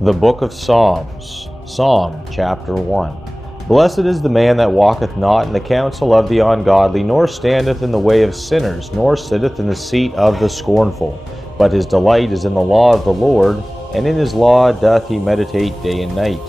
The Book of Psalms, Psalm chapter 1. Blessed is the man that walketh not in the counsel of the ungodly, nor standeth in the way of sinners, nor sitteth in the seat of the scornful. But his delight is in the law of the Lord, and in his law doth he meditate day and night.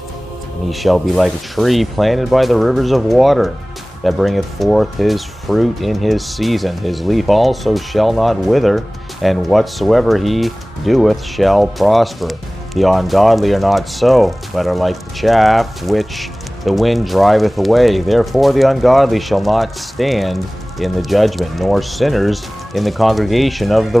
And he shall be like a tree planted by the rivers of water, that bringeth forth his fruit in his season. His leaf also shall not wither, and whatsoever he doeth shall prosper. The ungodly are not so, but are like the chaff which the wind driveth away. Therefore the ungodly shall not stand in the judgment, nor sinners in the congregation of the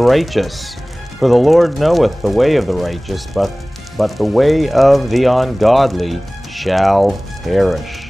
righteous. For the Lord knoweth the way of the righteous, but, but the way of the ungodly shall perish.